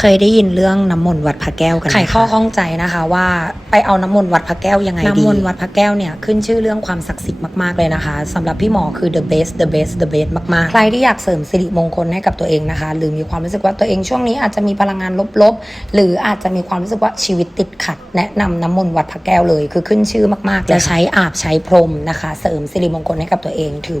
เคยได้ยินเรื่องน้ำมนต์วัดพระแก้วกันไหมไขข้อคะข้องใจนะคะว่าไปเอาน้ำมนต์วัดพระแก้วยังไงดี น้ำมนต์วัดพระแก้วเนี่ยขึ้นชื่อเรื่องความศักดิ์สิทธิ์มากๆเลยนะคะสำหรับพี่หมอคือ the best the best the best มากๆ ใครที่อยากเสริมสิริมงคลให้กับตัวเองนะคะ หรือมีความรู้สึกว่าตัวเองช่วงนี้อาจจะมีพลังงานลบๆ หรืออาจจะมีความรู้สึกว่าชีวิตติดขัด แนะนำน้ำมนต์วัดพระแก้วเลยคือขึ้นชื่อมากๆจะใช้อาบใช้พรมนะคะ เสริมสิริมงคลให้กับตัวเอง ถือ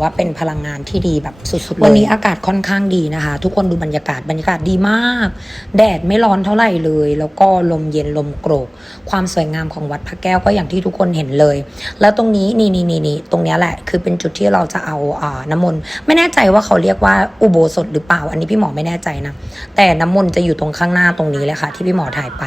ว่าเป็นพลังงานที่ดีแบบสุดๆเลยวันนี้อากาศค่อนข้างดีนะคะ ทุกคนดูบรรยากาศบรรยากาศดีมากแดดไม่ร้อนเท่าไหร่เลย แล้วก็ลมเย็นลมโกรก ความสวยงามของวัดพระแก้วก็อย่างที่ทุกคนเห็นเลย แล้วตรงนี้นี่นี่นี่นี่ตรงนี้แหละ คือเป็นจุดที่เราจะเอาอ่าน้ำมนต์ไม่แน่ใจว่าเขาเรียกว่าอุโบสถหรือเปล่า อันนี้พี่หมอไม่แน่ใจนะ แต่น้ำมนต์จะอยู่ตรงข้างหน้าตรงนี้เลยค่ะ ที่พี่หมอถ่ายไป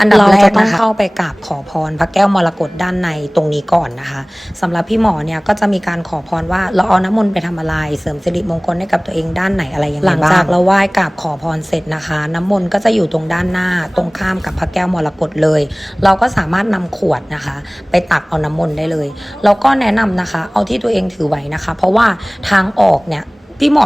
อันดับเราแรจะกต้ต้องเข้าไปกราบขอพรพระแก้วมรกตด้านในตรงนี้ก่อนนะคะสำหรับพี่หมอเนี่ยก็จะมีการขอพรว่าเราเอาน้ำมนต์ไปทำอะไร เสริมสิริมงคลให้กับตัวเองด้านไหนอะไรยังไงหลังจากเราไหว้กราบขอพรเสร็จนะคะ น้ำมนต์ก็จะอยู่ตรงด้านหน้าตรงข้ามกับพระแก้วมรกตเลย เราก็สามารถนำขวดนะคะ ไปตักเอาน้ำมนต์ได้เลยแล้วก็แนะนำนะคะ เอาที่ตัวเองถือไว้นะคะ เพราะว่าทางออกเนี่ย พี่หมอ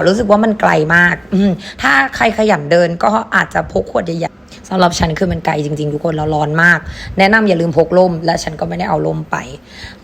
รู้สึกว่ามันไกลมากอืถ้าใครขยันเดินก็อาจจะพกขวดใหญ่ๆสำหรับฉันคือมันไกลจริงๆ ทุกคนแล้วร้อนมาก แนะนำอย่าลืมพกร่ม และฉันก็ไม่ได้เอาร่มไป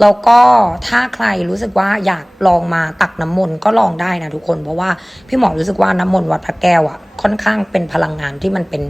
แล้วก็ถ้าใครรู้สึกว่าอยากลองมาตักน้ำมนต์ก็ลองได้นะทุกคน เพราะว่าพี่หมอรู้สึกว่าน้ำมนต์วัดพระแก้วอะค่อนข้างเป็นพลังงานที่มันเป็น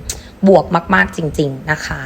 บวกมาก ๆจริง ๆนะคะ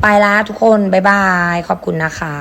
ไปและทุกคนบ๊ายบายขอบคุณนะคะ